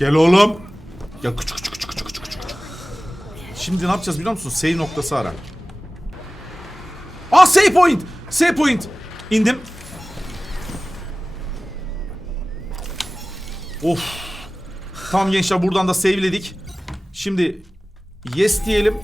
Gel oğlum. Gel küçük küçük küçük küçük küçük. küçük. Şimdi ne yapacağız biliyor musun? Save noktası ara. Aa save point. Save point. İndim. Of. Tamam gençler buradan da save'ledik. Şimdi yes diyelim.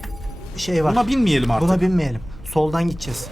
Şey var. Buna binmeyelim artık. Buna binmeyelim. Soldan gideceğiz.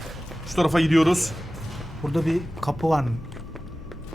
Şu tarafa gidiyoruz. Burada bir kapı var mı?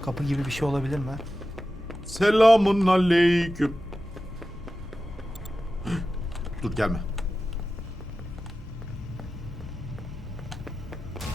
Kapı gibi bir şey olabilir mi? Selamun aleyküm. Dur gelme.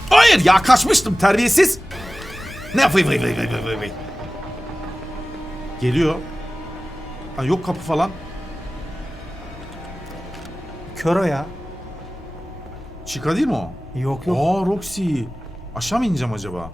Hayır ya kaçmıştım terbiyesiz. Ne vıy vıy vıy vıy vıy vıy. Geliyor. Ha, yok kapı falan. Kör o ya. Chica değil mi o? Yok yok. Aa Roxy. Aşağı mı ineceğim acaba?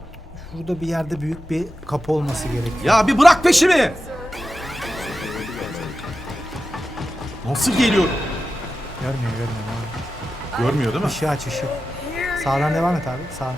Şurada bir yerde büyük bir kapı olması gerekiyor. Ya bir bırak peşimi. Nasıl geliyor? Görmüyor görmüyor. abi. Görmüyor değil mi? Işığı aç ışık. Sağdan devam et abi. Sağdan.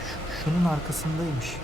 Ş- şunun arkasındaymış.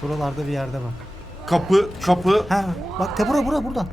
Şuralarda bir yerde bak. Kapı, kapı. Ha bak te bura bura buradan.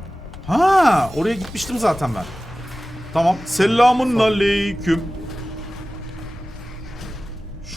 Ha, oraya gitmiştim zaten ben. Tamam. Selamun aleyküm.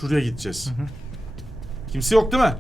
Şuraya gideceğiz. Kimse yok değil mi?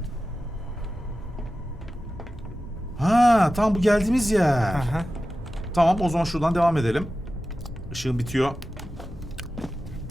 Ha, tamam bu geldiğimiz yer. Aha. Tamam o zaman şuradan devam edelim. Işığım bitiyor.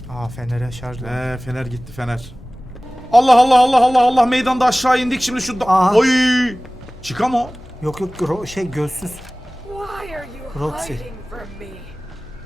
Aa fenere şarjlı. Ee, fener gitti fener. Allah Allah Allah Allah Allah meydanda aşağı indik şimdi şurada. Aha. Oy! Çıkam o. Yok yok ro- şey gözsüz. Why are you Roxy.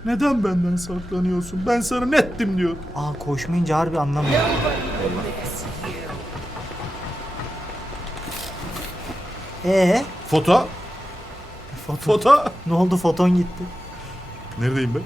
Neden benden saklanıyorsun? Ben sana nettim diyor. Aa koşmayınca harbi anlamıyor. Ee Foto. foto. Foto. Ne oldu foton gitti. Neredeyim ben?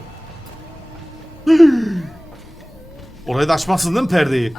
Orayı da açmazsın değil mi perdeyi?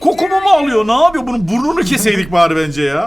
Kokumu mu alıyor? Ne yapıyor? Bunun burnunu keseydik bari bence ya.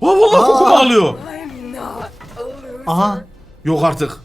Ha vallahi Aa. kokumu alıyor. Aha. Yok artık.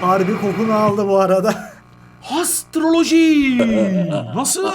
Harbi kokunu aldı bu arada. Astroloji. Nasıl?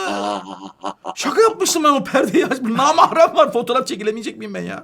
Şaka yapmıştım ben o perdeyi aç. Namahrem var. Fotoğraf çekilemeyecek miyim ben ya?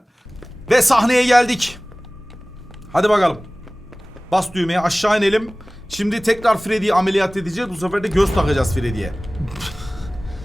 Ve sahneye geldik. Hadi bakalım. Bas düğmeye aşağı inelim. Şimdi tekrar Freddy'yi ameliyat edeceğiz. Bu sefer de göz takacağız Freddy'ye.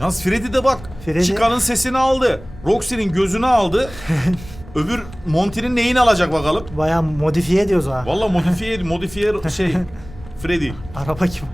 Yalnız Freddy de bak. Freddy- Chica'nın sesini aldı. Roxy'nin gözünü aldı. Öbür Monty'nin neyini alacak bakalım. Baya modifiye ediyoruz ha. Vallahi modifiye modifiye şey Freddy. Araba kim?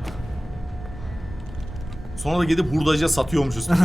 Sonra da gidip hurdacıya satıyormuşuz.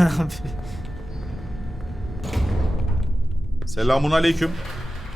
Selamun aleyküm.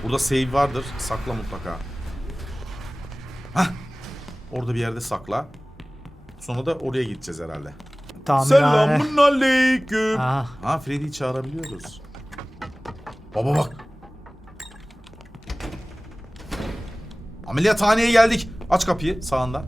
Burada save vardır. Sakla mutlaka. Hah. Orada bir yerde sakla. Sonra da oraya gideceğiz herhalde. Tamirhane. Selamun aleyküm. Ah. Ha Freddy'yi çağırabiliyoruz. Baba bak. Ameliyathaneye geldik. Aç kapıyı sağında.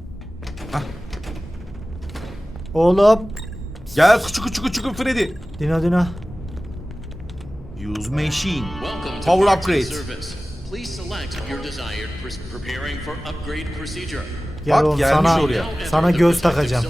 Oğlum. Gel küçük küçük küçük Freddy. Dino Dino. Use machine. Power upgrade. Please select your desired preparing for upgrade procedure. Gel Bak, oğlum gelmiş sana, oraya. Sana göz takacağım.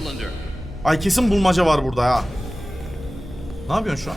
Ay kesin bulmaca var burada ya. Ne yapıyorsun şu an?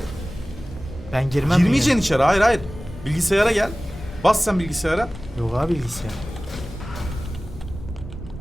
Ben girmem Girmeyeceksin içeri. Hayır hayır. Bilgisayara gel. Bas sen bilgisayara. ya? Yok abi bilgisayar.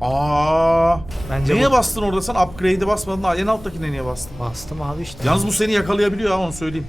Aa. Bence Neye bu- bastın orada sen? Upgrade'e basmadın. Ha, En alttakine niye bastın? Bastım abi işte. Yalnız bu seni yakalayabiliyor ha onu söyleyeyim.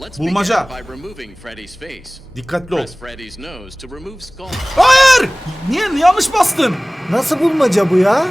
Let's Bulmaca. begin by removing Freddy's face. Dikkatli ol. Press Freddy's nose to remove skull. Hayır! Niye? Yanlış bastın. Nasıl bulmaca bu ya?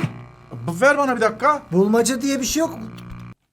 B- Ver bana bir dakika. Bulmaca diye bir şey yok.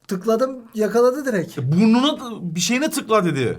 Tıkladım yakaladı direkt. Burnuna bir şeyine tıkla dedi.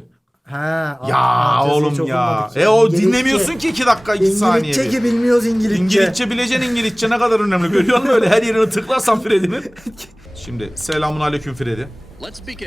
Ha. Ya oğlum ya. E o İngilizce- dinlemiyorsun ki iki dakika iki saniye. İngilizce ki bilmiyoruz İngilizce. İngilizce bileceksin İngilizce ne kadar önemli görüyor musun öyle her yerini tıklarsan Freddy'nin. Şimdi selamun aleyküm Freddy.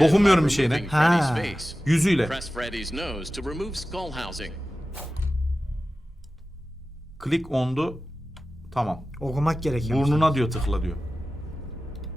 Dokunmuyorum bir şeyine. Ha. Yüzüyle. Click on'du. Tamam. Okumak gerekiyor. Burnuna diyor tıkla diyor.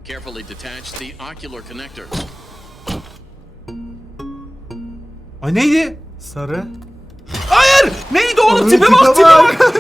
Carefully detach the ocular connectors. Ay neydi? Sarı. Hayır! Neydi oğlum? Tipe bak tipe bak.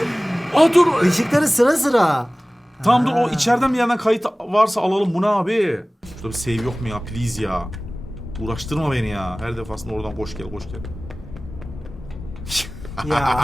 Aa dur. Işıkları sıra sıra. Tamam dur o içeriden bir yerden kayıt varsa alalım. Bu ne abi? Şurada bir save yok mu ya? Please ya. Uğraştırma beni ya. Her defasında oradan koş gel koş gel. Ya.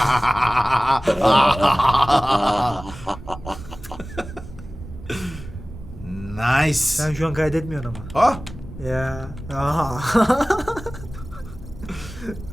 nice. Sen şu an kaydetmiyorsun ama. Ah Ya. Aha.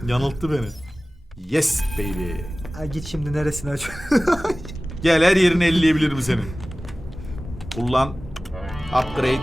yanılttı beni. Yes baby. Ha, git şimdi neresini aç. Gel her yerini elleyebilirim senin. Kullan. Upgrade.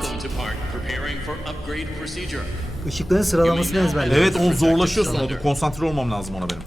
Işıkların sıralamasını ezberle. Evet o zorlaşıyor sonra. Dur, konsantre olmam lazım ona benim.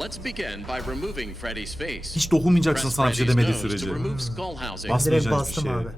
Let's begin by removing Freddy's face. Hiç dokunmayacaksın sana bir şey demediği sürece. to remove skull housing. Bas- Direkt Basmayacağız bastım bir şeye. abi.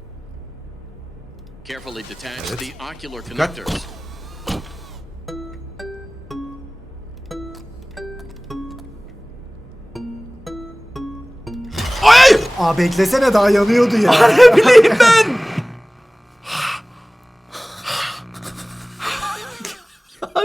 Carefully detach Evet. the ocular Dikkat. Aa beklesene daha yanıyordu ya. Ne bileyim ben?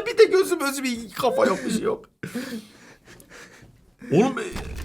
bir de gözüm özü bir kafa yok bir şey yok. Oğlum e,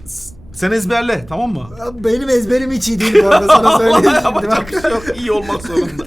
s- sen ezberle tamam mı? Benim ezberim hiç iyi değil bu arada sana söyleyeyim Vallahi şimdi yapacak bir şey yok. İyi olmak zorunda.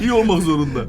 İyi olmak zorunda.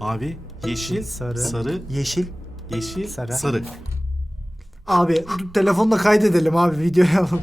Abi yeşil, Sarı. sarı, Yeşil. yeşil, Sarı. sarı. Abi telefonla kaydedelim abi videoyu alalım.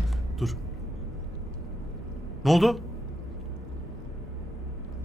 Ne oldu?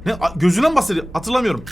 Ne? A- Gözüne mi bahsediyor? Hatırlamıyorum.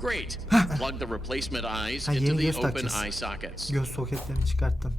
Great. Plug the replacement eyes into the open eye sockets. Göz soketlerini çıkarttın.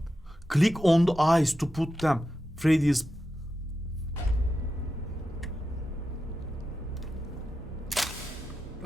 Click on the eyes to put them. Freddy's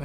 Ee,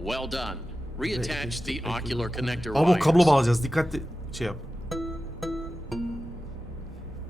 Well done. Reattach the ocular connector Abi o kablo wires. bağlayacağız. Dikkatli şey yap.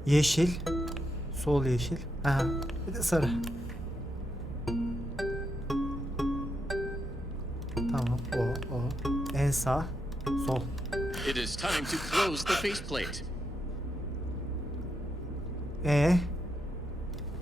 Yeşil. Sol yeşil. Aha. Bir de sarı. Tamam o o. En sağ. Sol. It is time to close the faceplate. Ee,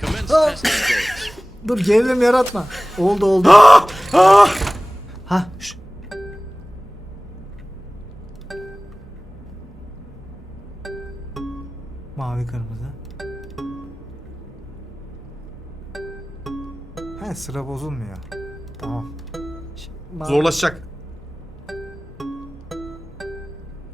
Commence testing phase. dur gerilim yaratma. Oldu oldu. ha. şş. Mavi kırmızı. He sıra bozulmuyor. Tamam. Mavi- Zorlaşacak.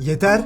Yeter.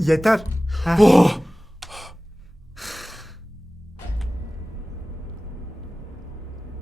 Yeter. Heh. Oh!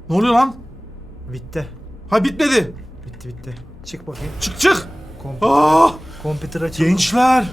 Ne oluyor lan? Bitti. Ha bitmedi. Bitti bitti. Çık bakayım. Çık çık. Komp Ah! Computer açıldı. Gençler.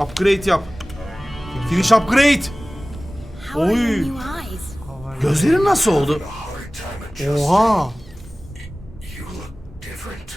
Upgrade yap. Finish upgrade. Oy. Gözlerin nasıl oldu? Oha.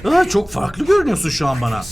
Aa, çok farklı görünüyorsun şu an bana.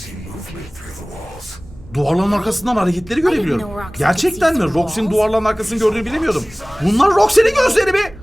Duvarların arkasından hareketleri görebiliyorum. Gerçekten mi? Roxy'nin duvarların arkasını gördüğünü bilmiyordum. Bunlar Roxy'nin gözleri mi?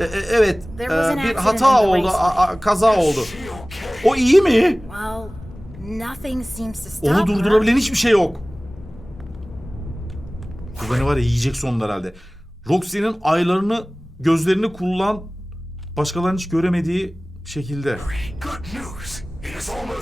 E- e- evet. E, bir hata oldu. a- a- kaza oldu. O iyi mi? Onu durdurabilen hiçbir şey yok. Bu beni var ya yiyecek sonunda herhalde. Roxy'nin aylarını, gözlerini kullan başkalarının hiç göremediği şekilde.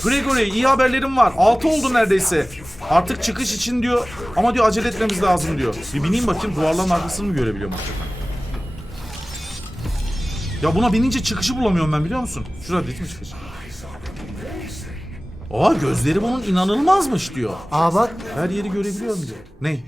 Gregory iyi haberlerim var. 6 oldu neredeyse. Artık çıkış için diyor ama diyor acele etmemiz lazım diyor. Bir bineyim bakayım duvarların arkasını mı görebiliyorum hakikaten. Ya buna binince çıkışı bulamıyorum ben biliyor musun? Şurada değil mi çıkış? Aa gözleri bunun inanılmazmış diyor. Aa bak Her yeri görebiliyorum diyor. Ne?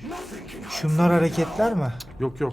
şunlar hareketler mi? Yok yok.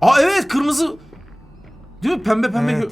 Aa evet kırmızı. Değil mi? Pembe pembe. Evet. gö-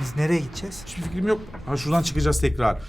Biz nereye gideceğiz? Hiçbir fikrim yok. Ha şuradan çıkacağız tekrar.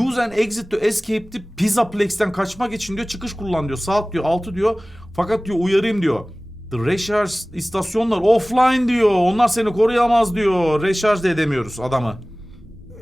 Use and exit to escape the Pizzaplex'ten kaçmak için diyor çıkış kullan diyor. Saat diyor 6 diyor. Fakat diyor uyarayım diyor. The recharge istasyonlar offline diyor. Onlar seni koruyamaz diyor. Recharge de edemiyoruz adamı.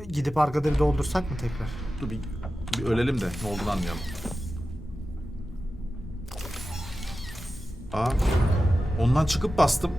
Gidip arkada bir doldursak mı tekrar? Dur bir, bir ölelim de ne olduğunu anlayalım. Aa, ondan çıkıp bastım.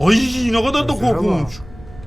Ay ne kadar da Gözlere korkunç.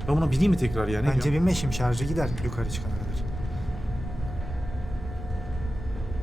Ben buna bineyim mi tekrar yani? Bence diyorum? binme şimdi şarjı gider yukarı çıkana kadar.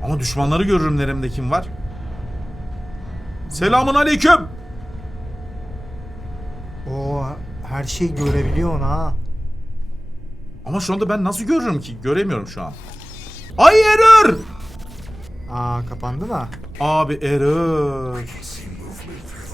Ama düşmanları görürüm neremde kim var. Selamun aleyküm. O her şeyi görebiliyor ona ha. Ama şu anda ben nasıl görürüm ki? Göremiyorum şu an. Ay error! Aa kapandı mı? Abi error.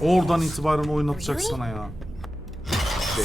Oradan itibaren oynatacak sana ya.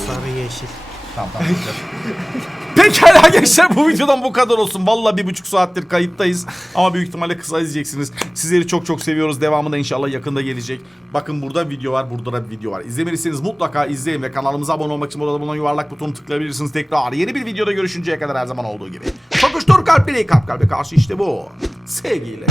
Sarı yeşil. Tamam tamam. Pekala gençler bu videodan bu kadar olsun. Vallahi bir buçuk saattir kayıttayız. Ama büyük ihtimalle kısa izleyeceksiniz. Sizleri çok çok seviyoruz. Devamı da inşallah yakında gelecek. Bakın burada video var. Burada da bir video var. İzlemediyseniz mutlaka izleyin ve kanalımıza abone olmak için burada bulunan yuvarlak butonu tıklayabilirsiniz. Tekrar yeni bir videoda görüşünceye kadar her zaman olduğu gibi. Sokuştur kalpleri kalp kalbe karşı işte bu. Sevgiyle.